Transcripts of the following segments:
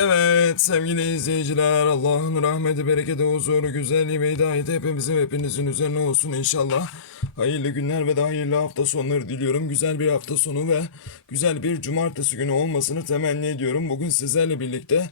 Evet sevgili izleyiciler Allah'ın rahmeti, bereketi, huzuru, güzelliği ve hidayeti hepimizin hepinizin üzerine olsun inşallah. Hayırlı günler ve de hayırlı hafta sonları diliyorum. Güzel bir hafta sonu ve güzel bir cumartesi günü olmasını temenni ediyorum. Bugün sizlerle birlikte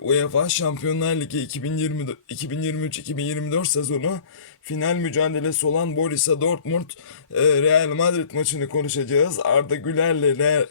UEFA Şampiyonlar Ligi 2020 2023-2024 sezonu final mücadelesi olan Borussia Dortmund e, Real Madrid maçını konuşacağız. Arda Güler'le Real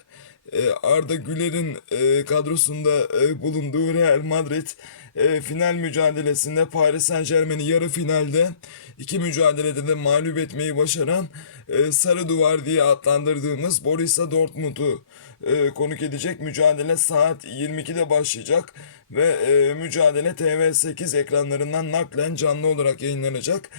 Arda Güler'in e, kadrosunda e, bulunduğu Real Madrid e, final mücadelesinde Paris Saint Germain'i yarı finalde iki mücadelede de mağlup etmeyi başaran e, Sarı Duvar diye adlandırdığımız Borussia Dortmund'u e, konuk edecek. Mücadele saat 22'de başlayacak ve e, mücadele TV8 ekranlarından naklen canlı olarak yayınlanacak.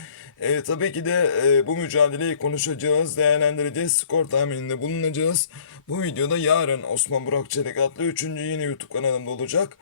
E, tabii ki de e, bu mücadeleyi konuşacağız, değerlendireceğiz, skor tahmininde bulunacağız. Bu videoda yarın Osman Burak Çelik adlı 3. yeni YouTube kanalımda olacak.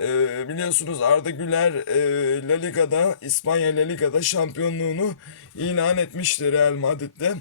E, biliyorsunuz Arda Güler e, La Liga'da, İspanya La Liga'da şampiyonluğunu ilan etmişti Real Madrid'de.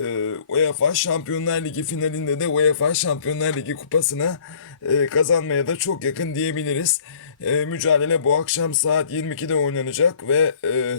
E, UEFA Şampiyonlar Ligi finalinde de UEFA Şampiyonlar Ligi kupasına e, kazanmaya da çok yakın diyebiliriz. E, mücadele bu akşam saat 22'de oynanacak ve e,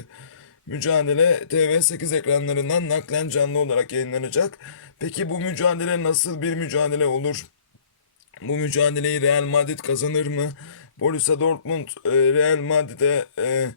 mücadele TV8 ekranlarından naklen canlı olarak yayınlanacak. Peki bu mücadele nasıl bir mücadele olur? Bu mücadeleyi Real Madrid kazanır mı? Borussia Dortmund e, Real Madrid'e e,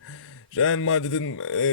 Real Madrid'in e,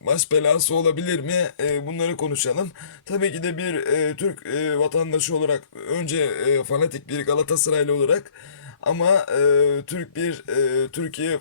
baş belası olabilir mi? Bunları konuşalım. Tabii ki de bir Türk vatandaşı olarak önce fanatik bir Galatasaraylı olarak ama Türk bir Türkiye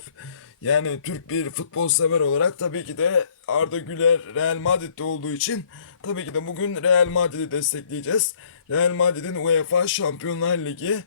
yani Türk bir futbol sever olarak tabii ki de Arda Güler Real Madrid'de olduğu için tabii ki de bugün Real Madrid'i destekleyeceğiz. Real Madrid'in UEFA Şampiyonlar Ligi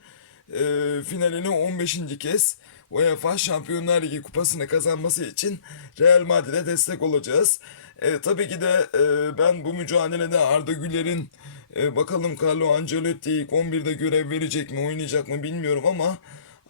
e, finalini 15. kez UEFA Şampiyonlar Ligi kupasını kazanması için Real Madrid'e destek olacağız. E, tabii ki de e, ben bu mücadelede Arda Güler'in e, bakalım Carlo Ancelotti ilk 11'de görev verecek mi oynayacak mı bilmiyorum ama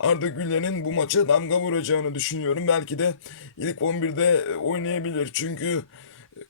Arda Güler'in bu maça damga vuracağını düşünüyorum. Belki de ilk 11'de oynayabilir. Çünkü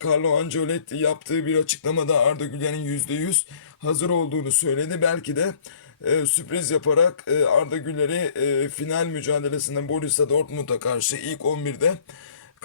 Carlo Ancelotti yaptığı bir açıklamada Arda Güler'in %100 hazır olduğunu söyledi. Belki de e, sürpriz yaparak e, Arda Güler'i e, final mücadelesinde Borussia Dortmund'a karşı ilk 11'de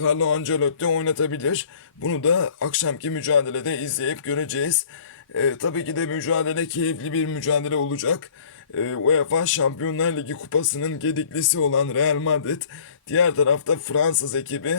Carlo Ancelotti oynatabilir. Bunu da akşamki mücadelede izleyip göreceğiz. E, tabii ki de mücadele keyifli bir mücadele olacak. E, UEFA Şampiyonlar Ligi kupasının gediklisi olan Real Madrid, diğer tarafta Fransız ekibi,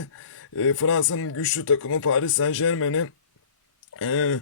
e, Fransa'nın güçlü takımı Paris Saint Germain'i e,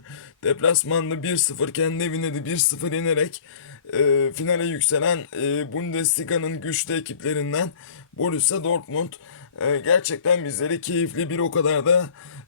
deplasmanda 1-0 kendi evinde de 1-0 yenerek e, finale yükselen e, Bundesliga'nın güçlü ekiplerinden Borussia Dortmund e, gerçekten bizleri keyifli bir o kadar da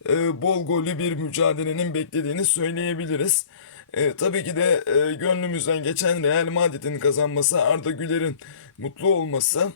e, bol gollü bir mücadelenin beklediğini söyleyebiliriz. E, tabii ki de e, gönlümüzden geçen Real Madrid'in kazanması, Arda Güler'in mutlu olması,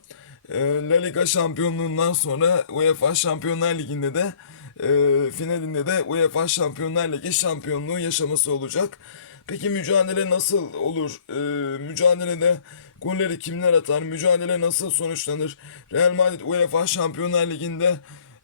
e, La Liga şampiyonluğundan sonra UEFA Şampiyonlar Ligi'nde de e, finalinde de UEFA Şampiyonlar Ligi şampiyonluğu yaşaması olacak. Peki mücadele nasıl olur? E, mücadelede golleri kimler atar? Mücadele nasıl sonuçlanır? Real Madrid UEFA Şampiyonlar Ligi'nde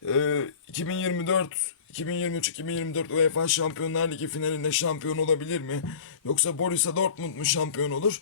e, 2024 2023-2024 UEFA Şampiyonlar Ligi finalinde şampiyon olabilir mi? Yoksa Borussia Dortmund mu şampiyon olur?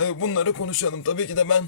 E, bunları konuşalım. Tabii ki de ben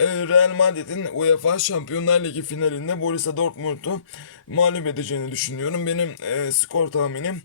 e, Real Madrid'in UEFA Şampiyonlar Ligi finalinde Borussia Dortmund'u mağlup edeceğini düşünüyorum. Benim e, skor tahminim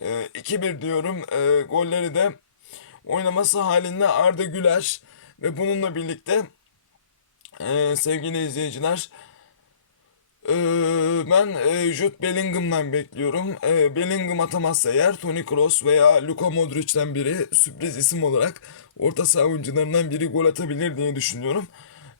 e, 2-1 diyorum. E, golleri de oynaması halinde Arda Güler ve bununla birlikte e, sevgili izleyiciler e, ben e, Jude Bellingham'dan bekliyorum. E, Bellingham atamazsa eğer Toni Kroos veya Luka Modric'ten biri sürpriz isim olarak orta saha oyuncularından biri gol atabilir diye düşünüyorum.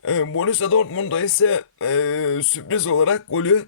E, Borussia Dortmund'da ise e, sürpriz olarak golü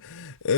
e,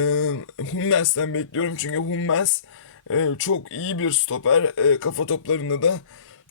Hummels'ten bekliyorum. Çünkü Hummels e, çok iyi bir stoper. E, kafa toplarında da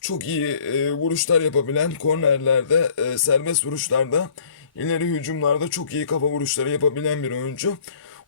çok iyi e, vuruşlar yapabilen kornerlerde, e, serbest vuruşlarda, ileri hücumlarda çok iyi kafa vuruşları yapabilen bir oyuncu.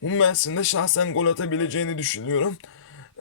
Hummels'in de şahsen gol atabileceğini düşünüyorum.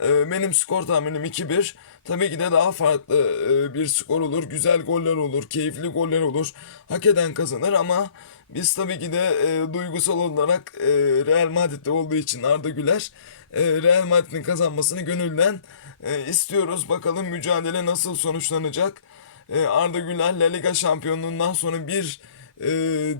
E, benim skor tahminim 2-1. Tabii ki de daha farklı e, bir skor olur. Güzel goller olur, keyifli goller olur. Hak eden kazanır ama biz tabii ki de e, duygusal olarak e, Real Madrid'de olduğu için Arda Güler Real Madrid'in kazanmasını gönülden e, istiyoruz. Bakalım mücadele nasıl sonuçlanacak. e, Arda Güler La Liga şampiyonluğundan sonra bir e,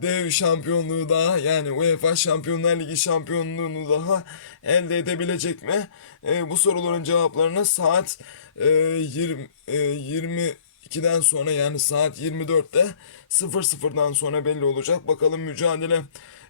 dev şampiyonluğu daha yani UEFA Şampiyonlar Ligi şampiyonluğunu daha elde edebilecek mi? E, bu soruların cevaplarını saat e, 20 e, 22'den sonra yani saat 24'te 00'dan sonra belli olacak. Bakalım mücadele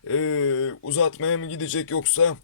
e, uzatmaya mı gidecek yoksa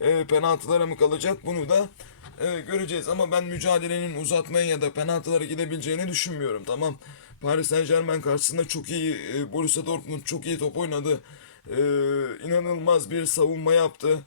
e, penaltılara mı kalacak? Bunu da e, göreceğiz ama ben mücadelenin uzatmaya ya da penaltılara gidebileceğini düşünmüyorum. Tamam. Paris Saint Germain karşısında çok iyi e, Borussia Dortmund çok iyi top oynadı. E, inanılmaz bir savunma yaptı.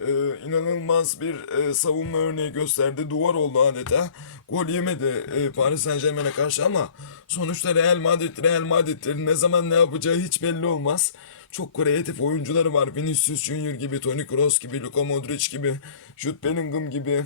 E, inanılmaz bir e, savunma örneği gösterdi. Duvar oldu adeta. Gol yemedi e, Paris Saint Germain'e karşı ama sonuçta Real Madrid Real Madrid'dir. Ne zaman ne yapacağı hiç belli olmaz. Çok kreatif oyuncuları var. Vinicius Junior gibi, Toni Kroos gibi, Luka Modric gibi, Jude Bellingham gibi.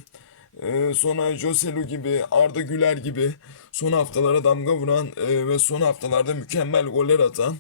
Ee, sonra Joselu gibi, Arda Güler gibi son haftalara damga vuran e, ve son haftalarda mükemmel goller atan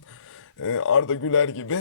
e, Arda Güler gibi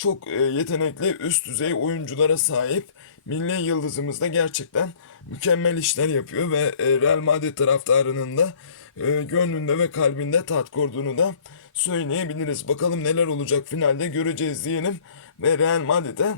çok e, yetenekli üst düzey oyunculara sahip milli yıldızımız da gerçekten mükemmel işler yapıyor ve e, Real Madrid taraftarının da e, gönlünde ve kalbinde tat kurduğunu da söyleyebiliriz. Bakalım neler olacak finalde göreceğiz diyelim ve Real Madrid'e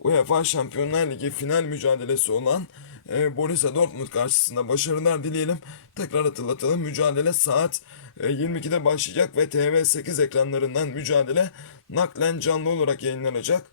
UEFA Şampiyonlar Ligi final mücadelesi olan e, Borussia Dortmund karşısında başarılar dileyelim. Tekrar hatırlatalım. Mücadele saat e, 22'de başlayacak ve TV8 ekranlarından mücadele naklen canlı olarak yayınlanacak.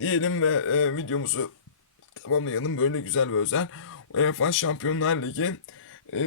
Diyelim ve e, videomuzu tamamlayalım. Böyle güzel ve özel UEFA Şampiyonlar Ligi e,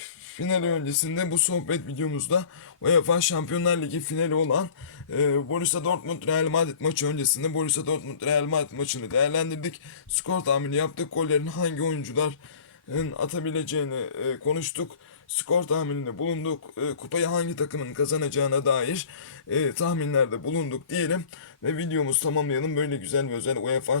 finali öncesinde bu sohbet videomuzda UEFA Şampiyonlar Ligi finali olan e, Borussia Dortmund Real Madrid maçı öncesinde Borussia Dortmund Real Madrid maçını değerlendirdik. Skor tahmini yaptık. Gollerin hangi oyuncuların atabileceğini e, konuştuk. Skor tahmininde bulunduk. E, kupayı hangi takımın kazanacağına dair e, tahminlerde bulunduk diyelim. Ve videomuzu tamamlayalım. Böyle güzel ve özel UEFA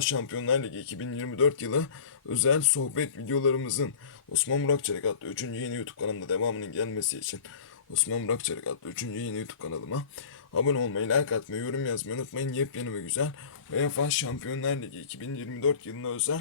Şampiyonlar Ligi 2024 yılı özel sohbet videolarımızın Osman Murat Çelik adlı 3. yeni YouTube kanalında devamının gelmesi için Osman Murat Çelik adlı 3. yeni YouTube kanalıma abone olmayı, like atmayı, yorum yazmayı unutmayın. Yepyeni ve güzel UEFA Şampiyonlar Ligi 2024 yılına özel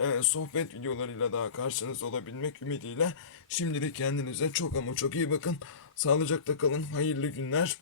e, sohbet videolarıyla daha karşınızda olabilmek ümidiyle şimdilik kendinize çok ama çok iyi bakın. Sağlıcakla kalın. Hayırlı günler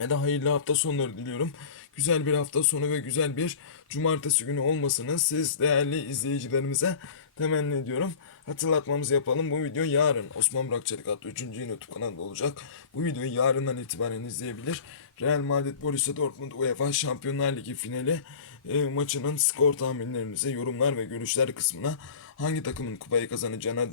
ve de hayırlı hafta sonları diliyorum. Güzel bir hafta sonu ve güzel bir cumartesi günü olmasını siz değerli izleyicilerimize temenni ediyorum. Hatırlatmamızı yapalım. Bu video yarın Osman Burak Çelik adlı 3. yeni YouTube kanalında olacak. Bu videoyu yarından itibaren izleyebilir. Real Madrid Borussia Dortmund UEFA Şampiyonlar Ligi finali e, maçının skor tahminlerinize, yorumlar ve görüşler kısmına hangi takımın kupayı kazanacağına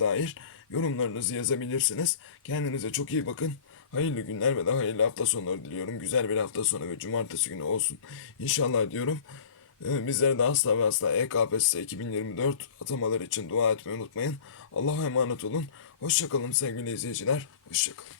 dair yorumlarınızı yazabilirsiniz. Kendinize çok iyi bakın. Hayırlı günler ve daha hayırlı hafta sonları diliyorum. Güzel bir hafta sonu ve cumartesi günü olsun. İnşallah diyorum. Ee, Bizlere de asla ve asla E EKPSS 2024 atamaları için dua etmeyi unutmayın. Allah'a emanet olun. Hoşçakalın sevgili izleyiciler. Hoşçakalın.